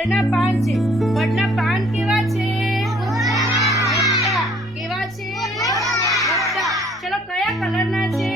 વડના પાન છે. વડના પાન કેવા છે? કેવા છે? ચલો, કયા કલર ના છે?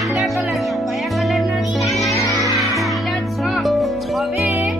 લીલા કલરના. કયા કલરના છે? લીલા છ. હવે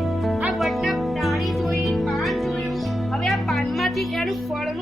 આ વડના ડાળી જોઈ, પાન જોયું. હવે આ પાનમાંથી એનું ફળ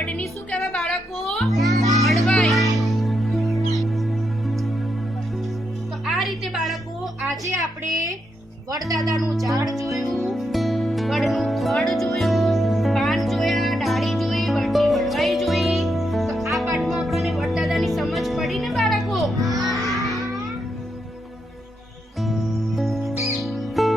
વડની શું કહેવાય બાળકો? અડવાઈ તો આ રીતે બાળકો આજે આપણે વડદાદાનું ઝાડ જોયું.